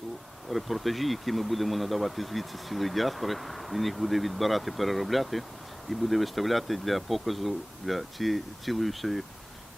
фото, репортажі, які ми будемо надавати звідси з цілої діаспори. Він їх буде відбирати, переробляти і буде виставляти для показу для ці- цілої всієї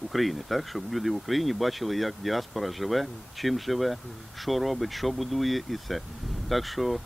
України, так щоб люди в Україні бачили, як діаспора живе, чим живе, що робить, що будує, і це. Так що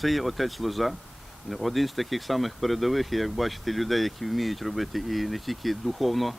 це є отець Лоза. Один з таких самих передових, як бачите, людей, які вміють робити і не тільки духовно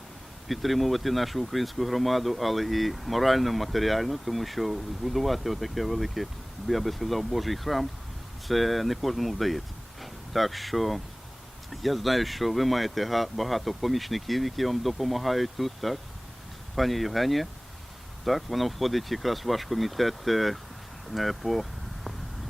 підтримувати нашу українську громаду, але і морально, матеріально, тому що збудувати отаке велике, я би сказав, Божий храм, це не кожному вдається. Так що я знаю, що ви маєте багато помічників, які вам допомагають тут, так? Пані Євгенія, так, вона входить якраз в ваш комітет е, е, по,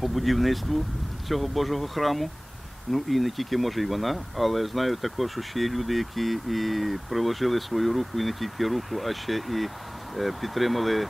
по будівництву цього Божого храму. Ну і не тільки може і вона, але знаю також, що ще є люди, які і приложили свою руку, і не тільки руку, а ще і е, підтримали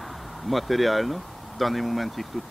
матеріально. В даний момент їх тут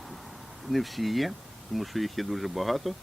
не всі є, тому що їх є дуже багато.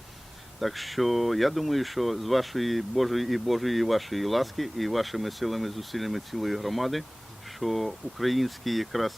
Так що я думаю, що з вашої Божої і Божої і вашої ласки, і вашими силами, зусиллями цілої громади, що український якраз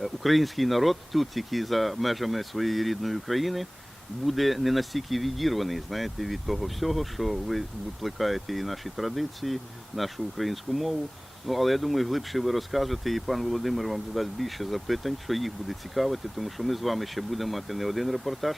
е, український народ тут, який за межами своєї рідної України, буде не настільки відірваний, знаєте, від того всього, що ви викликаєте і наші традиції, нашу українську мову. Ну, але я думаю, глибше ви розкажете, і пан Володимир вам задасть більше запитань, що їх буде цікавити, тому що ми з вами ще будемо мати не один репортаж.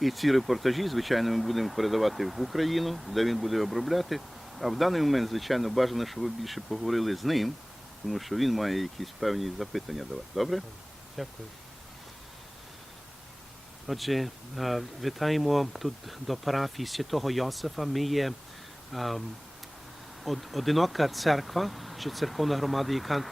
І ці репортажі, звичайно, ми будемо передавати в Україну, де він буде обробляти. А в даний момент, звичайно, бажано, щоб ви більше поговорили з ним, тому що він має якісь певні запитання до вас. Добре? Дякую. Отже, е, вітаємо тут до парафії Святого Йосифа. Ми є ем, одинока церква чи церковна громада, яка е,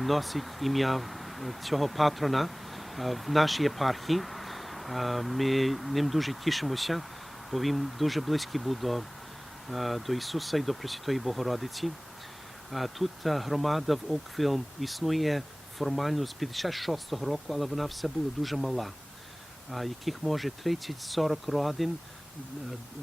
носить ім'я е, цього патрона в нашій єпархії. Ми ним дуже тішимося, бо він дуже близький був до, до Ісуса і до Пресвятої Богородиці. Тут громада в Оквіл існує формально з 56-го року, але вона все була дуже мала, яких може 30-40 родин е,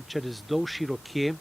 через довші роки.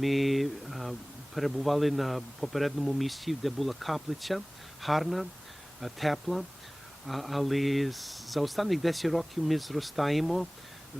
Ми перебували на попередньому місці, де була каплиця, гарна, е, тепла. Але за останні 10 років ми зростаємо. Е,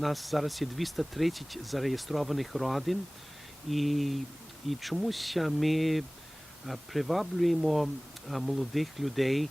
Нас зараз є 230 зареєстрованих родин. І, і чомусь ми приваблюємо молодих людей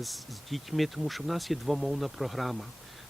з, з дітьми, тому що в нас є двомовна програма.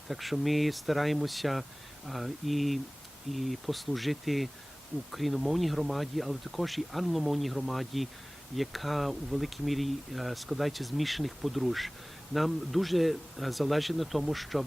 Так що ми стараємося е, і, і послужити україномовній громаді, але також і англомовній громаді, яка у великій мірі е, складається з мішаних подружж. Нам дуже е, залежить на тому, щоб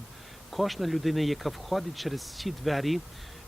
кожна людина, яка входить через ці двері,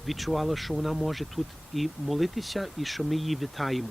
відчувала, що вона може тут і молитися, і що ми її вітаємо.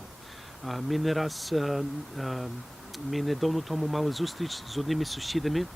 Ми не раз е, е, ми недавно тому мали зустріч з одними сусідами.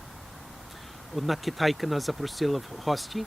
Одна китайка нас запросила в гості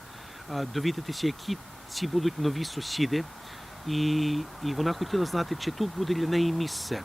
довідатися, які ці будуть нові сусіди. І, і вона хотіла знати, чи тут буде для неї місце.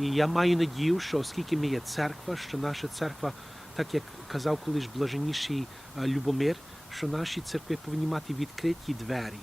І я маю надію, що оскільки ми є церква, що наша церква, так як казав колись блаженніший Любомир, що наші церкви повинні мати відкриті двері.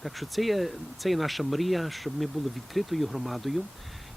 Так що це є, це є наша мрія, щоб ми були відкритою громадою.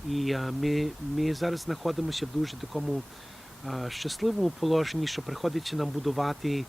І е, ми, ми зараз знаходимося в дуже такому е, щасливому положенні, що приходиться нам будувати е,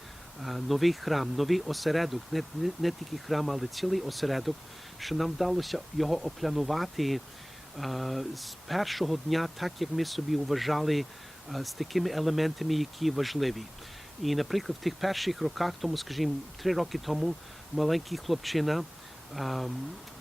новий храм, новий осередок, не, не, не тільки храм, але цілий осередок, що нам вдалося його опланувати з першого дня, так як ми собі вважали, з такими елементами, які важливі. І, наприклад, в тих перших роках, тому, скажімо, три роки тому, маленький хлопчина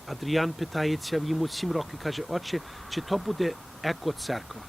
Адріан питається в йому сім років, каже, отче, чи то буде екоцерква?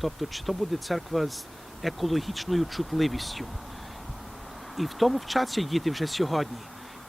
Тобто, чи то буде церква з екологічною чутливістю? І в тому вчаться діти вже сьогодні.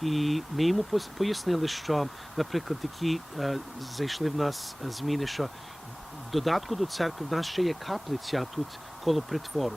І ми йому пояснили, що, наприклад, такі е, зайшли в нас е, зміни, що в додатку до церкви в нас ще є каплиця тут коло притвору.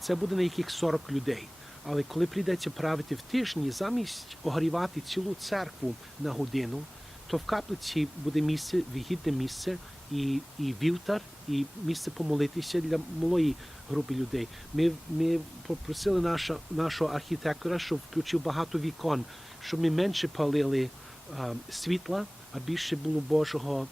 Це буде на яких 40 людей. Але коли прийдеться правити в тижні, замість огрівати цілу церкву на годину, то в каплиці буде місце, вигідне місце, і, і вівтар, і місце помолитися для малої групи людей. Ми, ми попросили наша, нашого архітектора, щоб включив багато вікон, щоб ми менше палили а, світла, а більше було Божого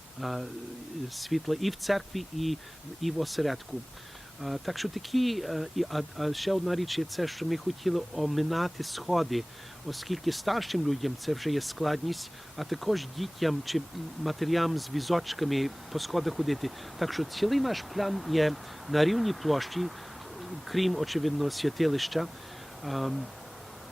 а, світла і в церкві, і, і в осередку. Так що такі, е, і, а, ще одна річ є це, що ми хотіли оминати сходи, оскільки старшим людям це вже є складність, а також дітям чи матерям з візочками по сходах ходити. Так що цілий наш план є на рівній площі, крім, очевидно, святилища. Ам,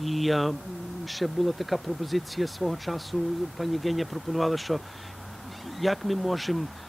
І а, ще була така пропозиція свого часу. Пані Геня пропонувала, що як ми можемо ем, е,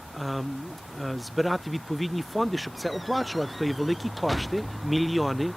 збирати відповідні фонди, щоб це оплачувати. То є великі кошти, мільйони.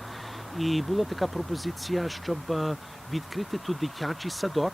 І була така пропозиція, щоб е, відкрити тут дитячий садок,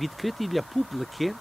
відкритий для публіки,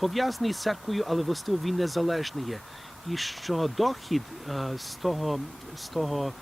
пов'язаний з церквою, але властиво він незалежний є. І що дохід е, з того, з того,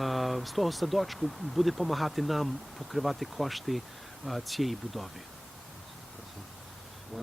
е, з того садочку буде допомагати нам покривати кошти е, цієї будови.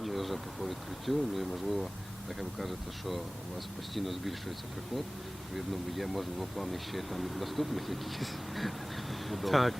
Вже по відкриттю, ну і можливо, так як ви кажете, що у вас постійно збільшується приход. Відповідно, є можливо плани ще там наступних якихось. Так,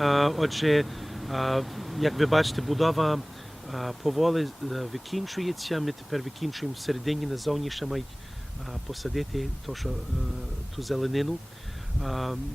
е, отже, е, як ви бачите, будова е, поволі викінчується. Ми тепер викінчуємо всередині, назовні ще мають посадити то, що, ту зеленину.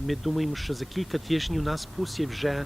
Ми думаємо, що за кілька тижнів нас пустять вже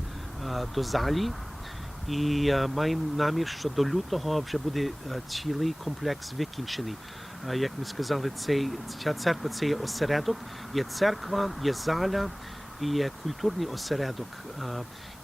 до залі. І е, маємо намір, що до лютого вже буде е, цілий комплекс викінчений. Е, Як ми сказали, цей, ця церква це є осередок, є церква, є заля і є культурний осередок.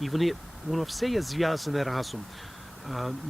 І вони, воно все є зв'язане разом.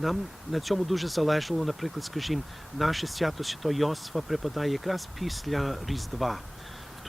Нам на цьому дуже залежало, наприклад, скажімо, наше свято Святого Йосифа припадає якраз після Різдва,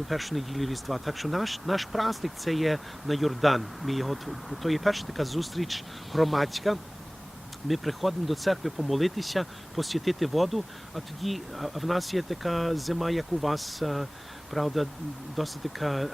ту першу неділю Різдва. Так що наш, наш праздник це є на Йордан. Ми його, то є перша така зустріч громадська. Ми приходимо до церкви помолитися, посвятити воду, а тоді а в нас є така зима, як у вас, е, правда, досить така е,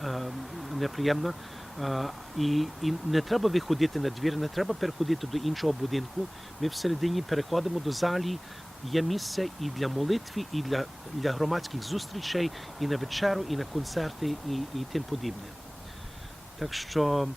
неприємна. Е, І, і не треба виходити на двір, не треба переходити до іншого будинку. Ми всередині переходимо до залі. Є місце і для молитви, і для, для громадських зустрічей, і на вечеру, і на концерти, і, і тим подібне. Так що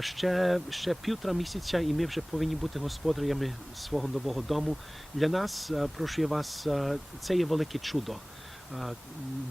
ще, ще півтора місяця, і ми вже повинні бути господарями свого нового дому. Для нас, прошу я вас, це є велике чудо.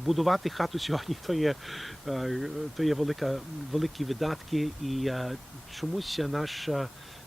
Будувати хату сьогодні то є, то є велика, великі видатки, і чомусь наш,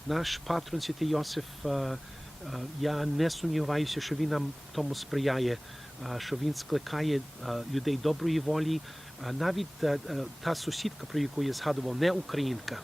наш патрон Святий Йосиф, я не сумніваюся, що він нам тому сприяє, е, що він скликає е, людей доброї волі. Навіть е, е, та сусідка, про яку я згадував, не українка,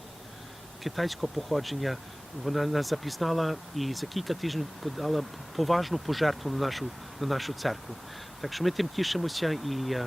китайського походження, вона нас запізнала і за кілька тижнів подала поважну пожертву на нашу, на нашу церкву. Так що ми тим тішимося і е, е,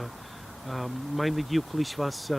маємо надію колись вас е,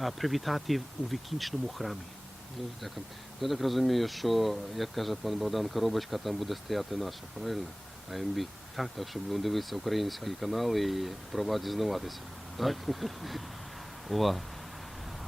е, привітати у викінченому храмі. Дуже дякую. Ну, Я так розумію, що, як каже пан Богдан, коробочка там буде стояти наша, правильно? АМБ. Так. Так, щоб будемо дивитися український канал і про вас дізнаватися. Так? Увага.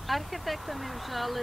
Архітектами вжали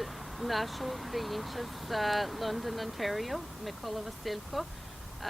нашого українця з е, Лондон, Онтаріо, Микола Василько.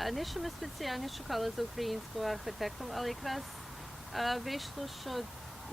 Е, Не що ми спеціально шукали за українського архітектом, але якраз е, вийшло, що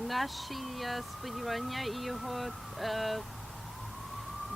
наші е, сподівання і його е,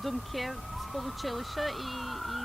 думки сполучилися, і, і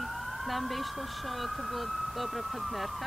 нам вийшло, що це була добра партнерка.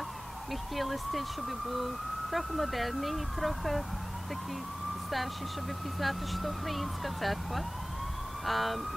Ми хотіли стиль, щоб був трохи модерний і трохи такий старший, щоб пізнати, що це українська церква.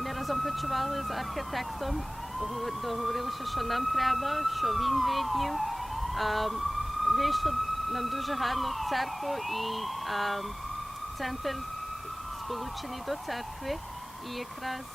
Ми разом працювали з архітектом, договорилися, що нам треба, що він видів. Вийшло нам дуже гарно церкву і центр сполучений до церкви. І якраз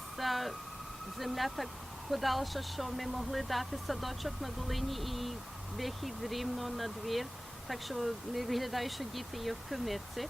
земля так подалася, що ми могли дати садочок на долині і вихід рівно на двір. Так що не виглядає, що діти є в криниці,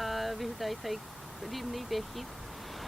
а виглядає так рівний вихід.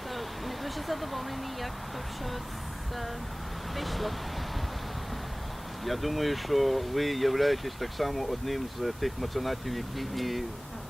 То ми дуже задоволені, як то щось е, вийшло. Я думаю, що ви являєтесь так само одним з тих меценатів, які і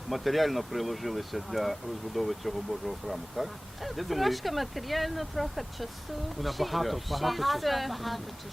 матеріально приложилися для розбудови цього Божого храму, так? Я думаю, Трошки матеріально, трохи часу. Вона Всі- багато, всі багато це-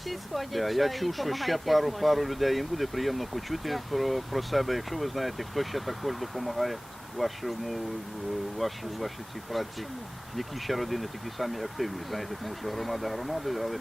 Всі сходять. я, я і чув, що ще допомагають, як пару пару людей їм буде приємно почути про, про себе. Якщо ви знаєте, хто ще також допомагає вашому в- ваш, вашій цій праці, які ще родини такі самі активні, знаєте, тому що громада громадою, але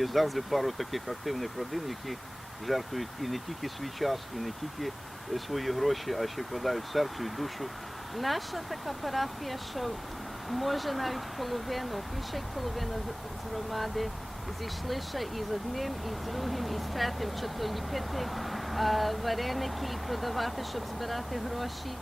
є завжди пару таких активних родин, які жертвують і не тільки свій час, і не тільки е, свої гроші, а ще вкладають серце і душу. Наша така парафія, що може навіть половину, більше половина з громади зійшлися і з одним, і з другим, і з третім, чи то ліпити а, вареники і продавати, щоб збирати гроші,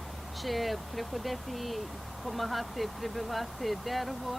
чи приходити і допомагати прибивати дерево,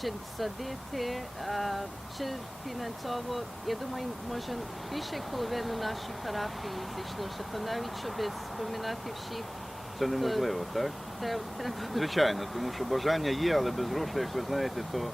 чи садити, чи фінансово. Я думаю, може більше половину нашої парафії зійшлося, то навіть щоб споминати всіх, Це неможливо, так? треба, треба Звичайно, тому що бажання є, але без грошей, як ви знаєте, то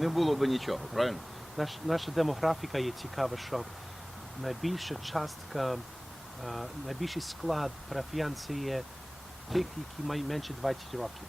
не було би нічого, правильно? Наш, наша демографіка є цікава, що найбільша частка, найбільший склад парафіян це є тих, які мають менше 20 років.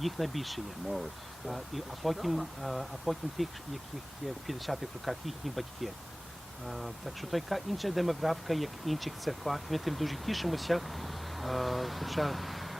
Їх найбільше є. Молодь. А, і, а, потім, а, а потім тих, яких є в 50-х роках, їхні батьки. А, так що то яка інша демографіка, як в інших церквах. Ми тим дуже тішимося. А, хоча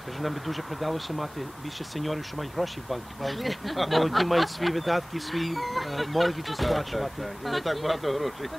каже, нам би дуже придалося мати більше сеньорів, що мають гроші в банку. правда? Молоді мають свої видатки, свої е, моргіджі сплачувати. І не так багато грошей.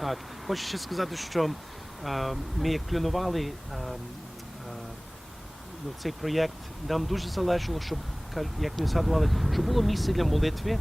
Так, хочу ще сказати, що е, ми як планували е, ну, цей проєкт, нам дуже залежало, щоб, як ми згадували, щоб було місце для молитви,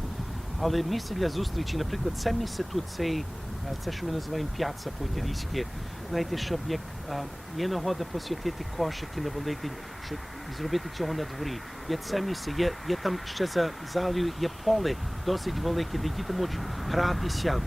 але місце для зустрічі, наприклад, це місце тут, цей, е, це, що ми називаємо п'яца по-італійськи, знаєте, щоб як е, є нагода посвятити кошики на Великдень, щоб зробити цього на дворі. Є це місце, є, є там ще за залою, є поле досить велике, де діти можуть гратися.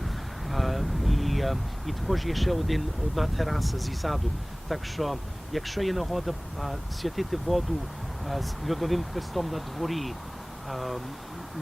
І, е, і також є ще один, одна тераса ззаду. Так що, якщо є нагода святити воду з льодовим хрестом на дворі,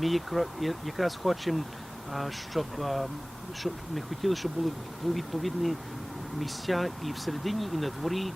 ми якраз хочемо, щоб, щоб ми хотіли, щоб були, відповідні місця і всередині, і на дворі,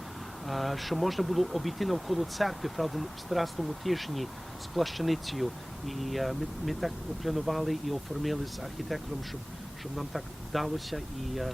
що можна було обійти навколо церкви, правда, в страсному тижні з плащаницею. І е, ми, ми так опланували і оформили з архітектором, щоб, щоб нам так вдалося. І, е,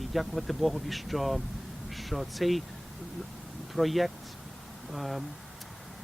і дякувати Богові, що, що цей проєкт, е,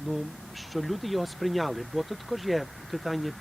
ну, що люди його сприйняли. Бо тут також є питання,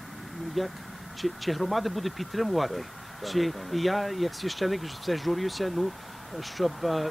ну, як, чи, чи громада буде підтримувати. Так, чи, так. і я, як священик, все журюся, ну, щоб е,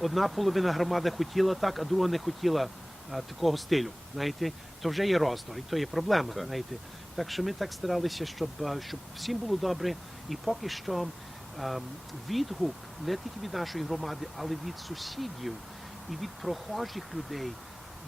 одна половина громади хотіла так, а друга не хотіла такого стилю. Знаєте, то вже є роздор, і то є проблема. Так. Знаєте. Так що ми так старалися, щоб, е, щоб всім було добре. І поки що е, відгук не тільки від нашої громади, але від сусідів і від прохожих людей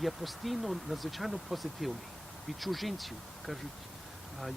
є постійно надзвичайно позитивний. Від чужинців кажуть,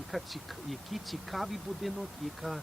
яка цік, який цікавий будинок, яка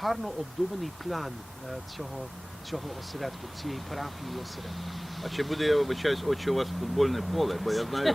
гарно обдуманий план е, цього, цього осередку, цієї парафії осередку. А чи буде, я вибачаюсь, отче, у вас футбольне поле? Бо я знаю,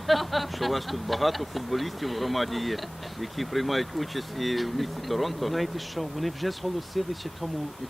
що у вас тут багато футболістів в громаді є, які приймають участь і в місті Торонто. Знаєте, що вони вже зголосилися тому е,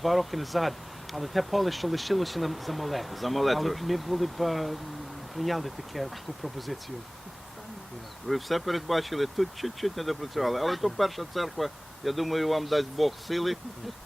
два роки назад, але те поле, що лишилося нам замале. Замале Але трошки. ми були б е, прийняли таке, таку пропозицію. Ви все передбачили, тут чуть-чуть не допрацювали. Але то перша церква, я думаю, вам дасть Бог сили.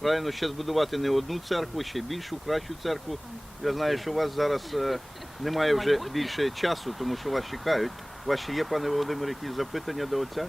Правильно, ще збудувати не одну церкву, ще більшу, кращу церкву. Я знаю, що у вас зараз е, немає вже більше часу, тому що вас чекають. У вас ще є, пане Володимир, якісь запитання до отця?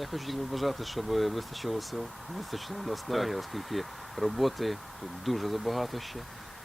Я хочу тільки бажати, щоб вистачило сил, вистачило наснаги, оскільки роботи тут дуже забагато ще.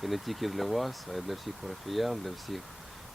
І не тільки для вас, а й для всіх парафіян, для всіх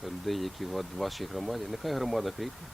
людей, які в вашій громаді. Нехай громада кріпне,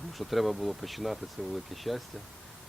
тому що треба було починати це велике щастя.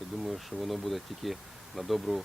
І думаю, що воно буде тільки на добру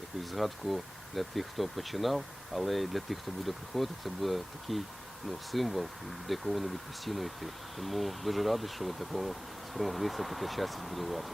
якусь згадку для тих, хто починав, але й для тих, хто буде приходити, це буде такий ну, символ, до якого вони будуть постійно йти. Тому дуже радий, що ви такого спромоглися таке щастя збудувати.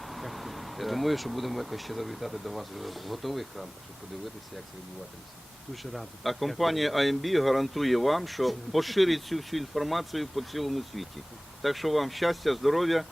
Я думаю, що будемо якось ще завітати до вас вже в готовий храм, щоб подивитися, як це відбуватиметься. Дуже радий. А компанія AMB гарантує вам, що поширить цю всю інформацію по цілому світі. Так що вам щастя, здоров'я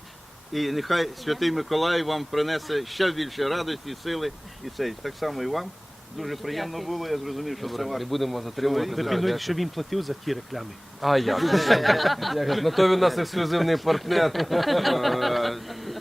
і нехай Святий Миколай вам принесе ще більше радості, сили і цей. Так само і вам. Дуже приємно було, я зрозумів, що це не будемо затримувати. Дуже дякую. що він платив за ті реклами. А як? Як? На то він у нас ексклюзивний партнер.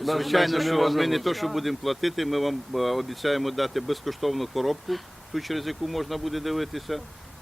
Е, Звичайно, що ми не то, що будемо платити, ми вам е, обіцяємо дати безкоштовну коробку, ту, через яку можна буде дивитися.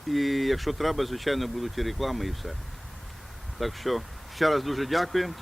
І якщо треба, звичайно, будуть і реклами, і все. Так що ще раз дуже дякуємо.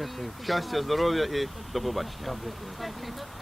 Щастя, здоров'я і до побачення.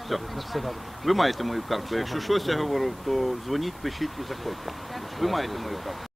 Все. Ви маєте мою картку. Якщо щось я говорю, то дзвоніть, пишіть і заходьте. Ви маєте мою картку.